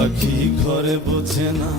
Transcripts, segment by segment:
পাখি ঘরে বোঝে না।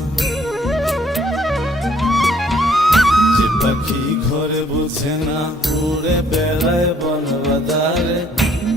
যে পাখি ঘরে বোঝে না। উড়ে বেড়ায় বন বাজারে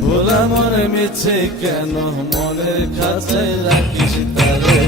ভোলা মনে মিছে কেন? মনের খাঁচায় রাখিস তারে।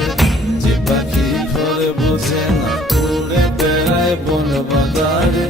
যে পাখি ঘরে বোঝে না। উড়ে বেড়ায় বন বাজারে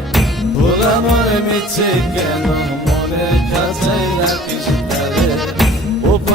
ভোলা মনে মিছে কেন?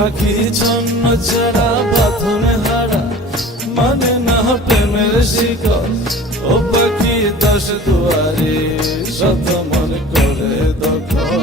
পাখি ছন্ন ছাড়া বাথনে হারা। মানে না প্রেমের শিকল। ও পাখি দশ দুয়ারে শত মন করে দখল।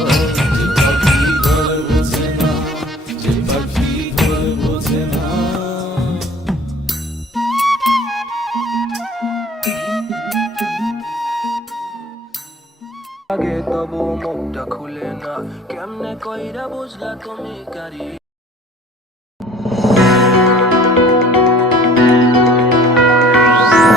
আগে তবু মুখটা খুলে না। কেমনে কইরা বুঝলা তুমি কারি?